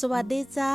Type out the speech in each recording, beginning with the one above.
สวัสดีจ้า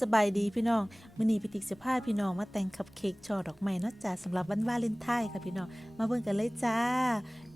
สบายดีพี่น้องมื้อนี้พี่ติ๊กสิพาพี่น้องมาแต่งคัพเค้กช่อดอกไม้เนาะจ้าสำหรับวันวาเลนไทน์ค่ะพี่น้อง มาเบิ่งกันเลยจ้า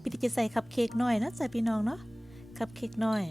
พี่ติ๊กจะใส่คัพเค้กน้อยเนาะจ้าพี่น้องเนาะคัพเค้กน้อย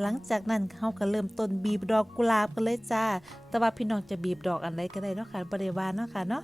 หลังจากนั้นเฮาก็เริ่มต้นบีบดอกกุหลาบกันเลยจ้า แต่ว่าพี่น้องจะบีบดอกอันใดก็ได้เนาะค่ะบ่ได้ว่าเนาะค่ะเนาะ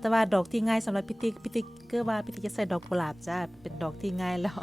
แต่ว่าดอกที่ง่ายสำหรับพี่ติ๊กพี่ติ๊กก็ว่าพี่ติ๊กจะใส่ดอกกุหลาบจ้าเป็นดอกที่ง่ายแล้ว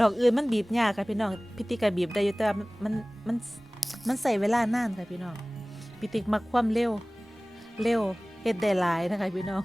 ดอกอื่นมันบีบยากค่ะพี่น้องพี่ติ๊กก็บีบได้อยู่แต่ว่ามันมัน มันใส่เวลานานค่ะพี่น้องพี่ติ๊กมักความเร็ว เร็วเฮ็ดได้หลายนะคะพี่น้อง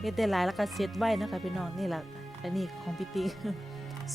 เฮ็ดได้หลายแล้วก็เสร็จไว้นะคะพี่น้องนี่แหละอันนี้ของพี่ติ๊ก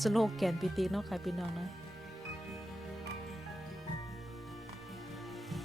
สโลแกนพี่ติ๊กเนาะค่ะพี่น้องนะ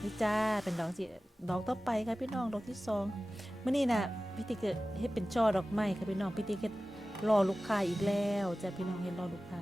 นี่จ้าเป็นดอกสิดอกต่อไปค่ะพี่น้องดอกที่สองเมื่อนี้น่ะพี่ติ๊กก็เฮ็ดเป็นช่อดอกไม้ค่ะพี่น้องพี่ติ๊กเฮ็ด รอลูกค้าอีกแล้วจ้ะพี่น้องเฮ็ดรอลูกค้า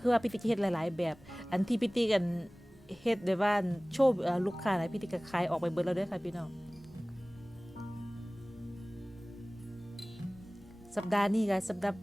คือว่าพี่ติ๊กเฮ็ดหลาย ๆ แบบ อันที่พี่ติ๊กกันเฮ็ดได้ว่าโชว์ลูกค้าน่ะพี่ติ๊กก็ขายออกไปเบิดแล้วด้อค่ะพี่น้องสัปดาห์นี้ก็สัปดาห์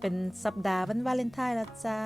เป็นสัปดาห์วันวาเลนไทน์แล้วจ้า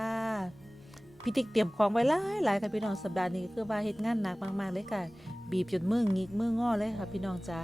พี่ติ๊กเตรียมของไว้หลายหลายค่ะพี่น้องสัปดาห์นี้คือว่าเฮ็ดงานหนักมากๆเลยค่ะ บีบจนมืองิกมืองอเลยค่ะพี่น้องจ้า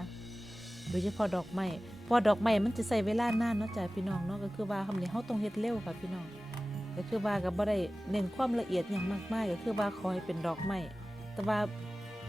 โดยเฉพาะดอกไม้ พราะดอกไม้มันจะใช้เวลานานเนาะจ้าพี่น้องเนาะก็คือว่าคำนี้เฮาต้องเฮ็ดเร็วค่ะพี่น้องก็คือว่าก็บ่ได้เน้นความละเอียดอย่างมากมายก็คือว่าขอให้เป็นดอกไม้แต่ว่า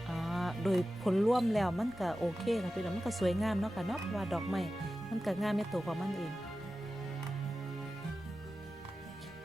อ่าโดยผลรวมแล้วมันก็โอเคค่ะพี่น้องมันก็สวยงามเนาะค่ะเนาะเพราะว่าดอกไม้มันก็งามในตัวของมันเอง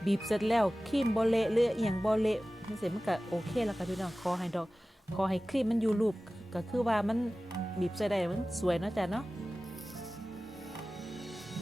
บีบเสร็จแล้วครีมบอเละหรืออย่างบอเละมันเสร็จมันก็โอเคแล้วค่ะพี่น้องขอให้ดอกขอให้ครีมมันอยู่รูปก็คือว่ามันบีบใส่ได้มันสวยเนาะจ้ะเนาะ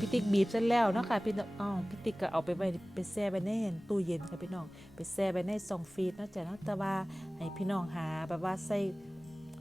พี่ติ๊กบีบเสร็จแล้วเนาะค่ะพี่น้องอ๋อพี่ติ๊กก็เอาไปไว้ไปแช่ไว้ในตู้เย็นค่ะพี่น้องไปแช่ไว้ในซองฟรีซเนาะจ้ะเนาะแต่ว่าให้พี่น้องหาแบบว่าใส่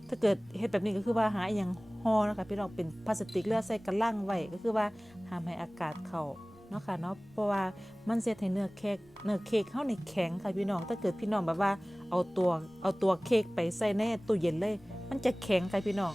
ถ้าเกิดเฮ็ดแบบนี้ก็คือว่าหาอย่างห่อนะคะพี่น้องเป็นพลาสติกเลือใส่กระลังไว้ก็คือว่าห้ามให้อากาศเข้าเนาะค่ะเนาะเพราะว่ามันเสียให้เนื้อเค้กเนื้อเค้กเฮาในแข็งค่ะพี่น้องถ้าเกิดพี่น้องแบบว่าเอาตัวเอาตัวเค้กไปใส่ในตู้เย็นเลย มันจะแข็งค่ะพี่น้อง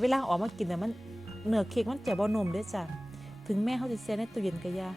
เวลาออกมากินน่ะมันเนื้อเค้กมันจะบ่นุ่มด้อจ้ะ ถึงแม้เฮาสิแช่ในตู้เย็นก็ย่า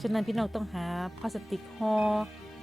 ฉะนั้นพี่น้องต้องหาพลาสติกห่อ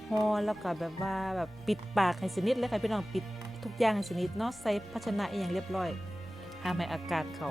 ห่อแล้วก็แบบว่าแบบปิดปากให้สนิทเลยค่ะพี่น้องปิดทุกอย่างให้สนิทเนาะใส่ภาชนะอย่างเรียบร้อยห้ามให้อากาศเขา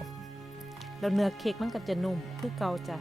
แล้วเนื้อเค้กมันก็จะนุ่มคือเก่าจ้ะ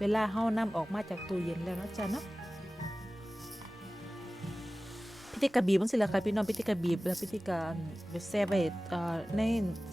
เวลาเฮานำออกมาจากตู้เย็นแล้วเนาะจ้ะเนาะพิธีกระบีบมันสิละค่ะพี่น้องพิธีกระบีบแล้วพิธีการแช่ไว้เอ่อใน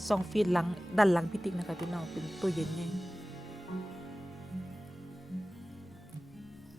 ซองฟีดหลังด้านหลังพิธีนะคะพี่น้องเป็นตู้เย็นไง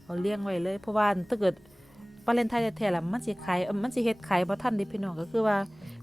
เอาเลี้ยงไว้เลยเพราะว่าถ้าเกิดวาเลนไทน์แท้ๆล่ะมันสิขายมันสิเฮ็ดขายบ่ทันเด้พี่น้องก็คือว่า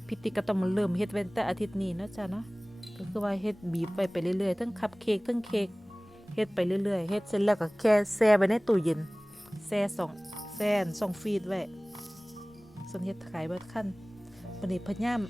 พิธีก็ต้องเริ่มเฮ็ดเว้นแต่อาทิตย์นี้เนาะจ้ะเนาะก็คือว่าเฮ็ดบีบไปไปเรื่อยๆทั้งคัพเค้กทั้งเค้กเฮ็ดไปเรื่อยๆเฮ็ดเสร็จแล้วก็แค่แช่ไว้ในตู้เย็นแช่สองแช่นสองฟีดไว้ส่วนเฮ็ดขายบ่ทันวันนี้พยายาม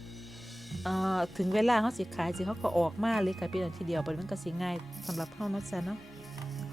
ถึงเวลาเฮาสิขายสิเฮาก็ออกมาเลยค่ะพี่น้องทีเดียวบัดมันก็สิง่ายสำหรับเฮาเนาะจ้ะเนาะ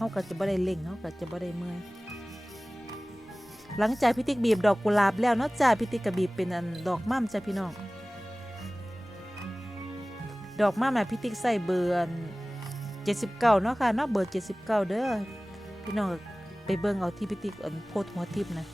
เฮาก็จะบ่ได้เร่งเฮาก็จะบ่ได้เมื่อยหลังจากพิธีบีบดอกกุหลาบแล้วเนาะจ้าพิธีกบีบเป็นอันดอกม่ามจ้าพี่น้อง ดอกม่ามน่ะพิธีใส่เบอร์อัน79เนาะค่ะเนาะเบอร์79เด้อพี่น้องไปเบิ่งเอาที่พิธีอันโพสหัวทิพนะ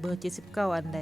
เบอร์79อันใด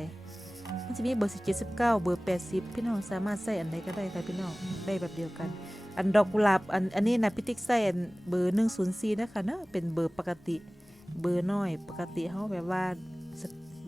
มันจะมีเบอร์79เจ็ดสิบเก้าเบอร์80พี่น้องสามารถใส่อันใดก็ได้ค่ะพี่น้องได้แบบเดียวกัน อันดอกกุหลาบอันอันนี้นะพิธีใส่อันเบอร์104นะคะเนาะเป็นเบอร์ปกติเบอร์น้อยปกติเขาแบบว่า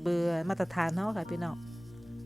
เบอร์มาตรฐานเนาะค่ะพี่น้อง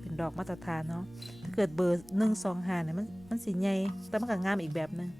เป็นดอกมาตรฐานเนาะถ้าเกิดเบอร์หนึ่งสองห้าเนี่ยมันมันสีใหญ่แต่มันก็งามอีกแบบหนึง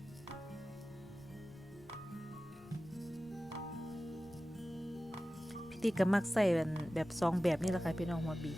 พี่ติ๊กก็มักใส่แบบแบบสองแบบนี่แหละค่ะพี่น้องหัวบี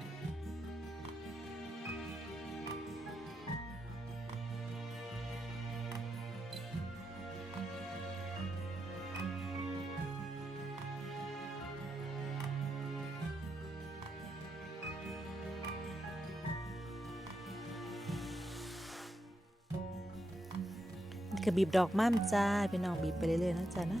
บก็บีบดอกม่ามจ้าพี่น้องบีบไปเรื่อยๆนะจ้านะ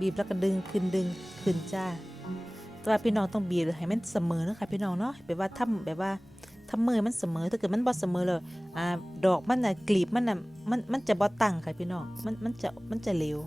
บีบแล้วก็ดึงขึ้นดึงขึ้นจ้าแต่ว่าพี่น้องต้องบีบให้มันเสมอนะคะพี่น้องเนาะแบบว่าทำแบบว่าทำมือมันเสมอถ้าเกิดมันบ่เสมอเลยอ่าดอกมันน่ะกลีบมันน่ะมันมันจะบ่ตั้งค่ะพี่น้องมันมันจะมันจะเหลว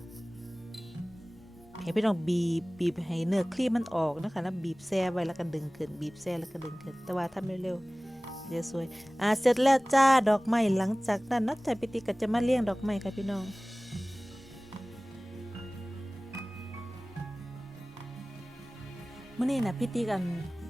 ให้พี่น้องบีบบีบให้เนื้อครีมมันออกนะคะแล้วบีบแซ่ไว้แล้วก็ดึงขึ้นบีบแซ่แล้วก็ดึงขึ้นแต่ว่าทำเร็วๆ เดี๋ยสวยอ่าเสร็จแล้วจ้าดอกไม้หลังจากนั้นนักใจพิติก็จะมาเลี้ยงดอกไม้ค่ะพี่น้องเมื่อนี้นะพี่ติ๊กอัน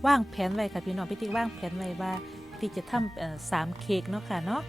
ว่างแผนไว้ค่ะพี่น้องพี่ติ๊กว่างแผนไว้ว่าพี่จะทำสามเค้กเนาะค่ะเนาะ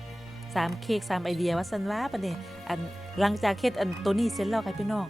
สามเค้กสามไอเดียว่าสันว่าประเด็นอันหลังจากเฮ็ดอันตัวนี้เสร็จแล้วค่ะพี่น้อง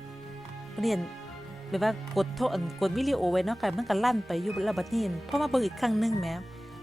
ประเด็นแบบว่ากดโทรอันกดวิดีโอไว้เนาะค่ะมันก็ลั่นไปอยู่แล้วบัดนี้เห็นพอมาเบิ่งอีกครั้งหนึงแหม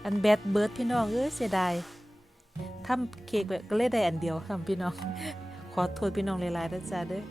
อันแบดเบิร์ดพี่น้องเอ้ยเสียดายทำเค้กแบบก็เลยได้อันเดียวค่ะพี่น้อง ขอโทษพี่น้องหลายๆนะจ๊ะเด้อ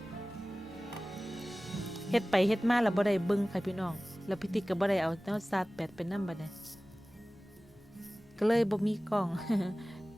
เฮ็ดไปเฮ็ดมาแล้วบ่ได้เบิ่งค่ะพี่น้อง แล้วพี่ติ๊กก็บ่ได้เอาแนวซาดแปดไปนำบัดนี้ก็เลยบ่มีกล้อง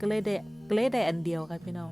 ก็เลยได้ก็เลยได้อันเดียวค่ะพี่น้อง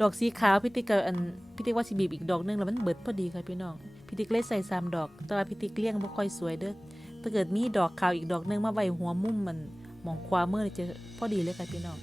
ดอกสีขาวพี่ติ๊กก็อันพี่ติ๊กว่าสิบีบอีกดอกหนึงแล้วมันเบิดพอดีค่ะพี่น้อง พี่ติ๊กเลยใส่สามดอก แต่ว่าพี่ติ๊กเลี้ยงบ่ค่อยสวยเด้อถ้าเกิดมีดอกขาวอีกดอกนึงมาไว้หัวมุมมันมองขวามือจะพอดีเลยค่ะพี่น้อง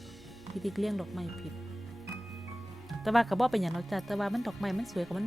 พี่ติ๊กเลี้ยงดอกไม้ผิด แต่ว่าก็บ่เป็นหยังเนาะจ้ะแต่ว่ามันดอกไม้มันสวยของมัน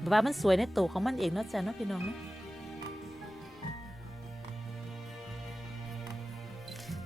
แบบว่ามันสวยในตัวของมันเองเนาะจ้ะเนาะพี่น้องเนาะ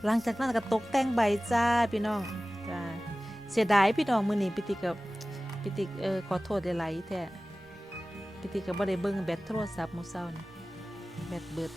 หลังจากนั้นก็ตกแต่งใบจ้าพี่น้องจ้าเสียดายพี่น้องมื้อนี้พิติกกับพิติกเออขอโทษหลายๆแท้ พิติกก็บ่ได้เบิ่งแบตโทรศัพท์มื้อเช้านี่แบตเบิด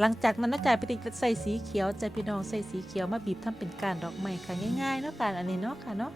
หลังจากนั้นเนาะจ้ะพิติกก็ใส่สีเขียวจ้ะพี่น้องใส่สีเขียวมาบีบทำเป็นก้านดอกไม้ค่ะง่ายๆเนาะการอันนี้เนาะค่ะเนาะ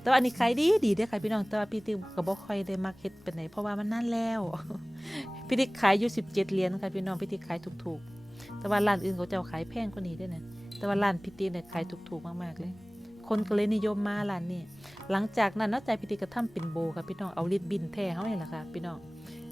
แต่ว่าอันนี้ขายดีดีเด้อค่ะพี่น้องแต่ว่าพี่ติ๊กก็บ่ค่อยได้มักเฮ็ดปานไหนเพราะว่ามันนานแล้วพี่ติ๊กขายอยู่17เหรียญค่ะพี่น้องพี่ติ๊กขายถูกๆแต่ว่าร้านอื่นเขาจ้าขายแพงกว่านี้ด้วยนะแต่ว่าร้านพี่ติ๊กเนี่ยขายถูกๆมากๆเลย คนก็เลยนิยมมาร้านนี้หลังจากนั้นนอกจากพี่ติ๊กก็ทำเป็นโบค่ะพี่น้องเอาลิดบินแท้เฮาเนี่ยแหละค่ะพี่น้อง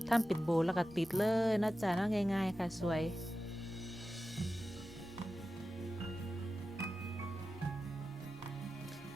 ทำเป็นโบแล้วก็ติดเลยนอกจากนาะง่าย ๆ ค่ะสวย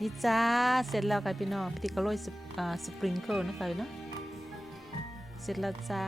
นี่จ้าเสร็จแล้วค่ะพี่น้องพี่ติ๊กก็โรยสปอ่าสปริงเกิลนะคะเนาะเสร็จแล้วจ้า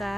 จ้า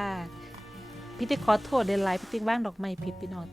พี่ติ๊กขอโทษเดนไลน์พี่ติ๊กว่างดอกไม้ผิดพี่น้อง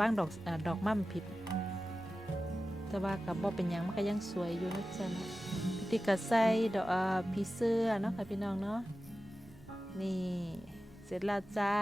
ว่างดอกอดอกมั่มผิด แต่ว่ากับบ่เป็นยังมันก็ยังสวยอยู่นะจ๊ะนะพี่ติ๊กก็ใส่ดอกอ่าผีเสื้อเนาะค่ะพี่น้องเนาะนี่เสร็จแล้วจ้า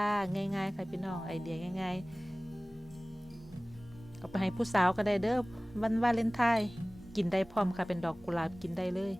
ง่ายๆค่ะพี่น้องไอเดียง่ายๆเอาไปให้ผู้สาวก็ได้เด้อวันวาเลนไทน์กินได้พร้อมค่ะเป็นดอกกุหลาบกินได้เลย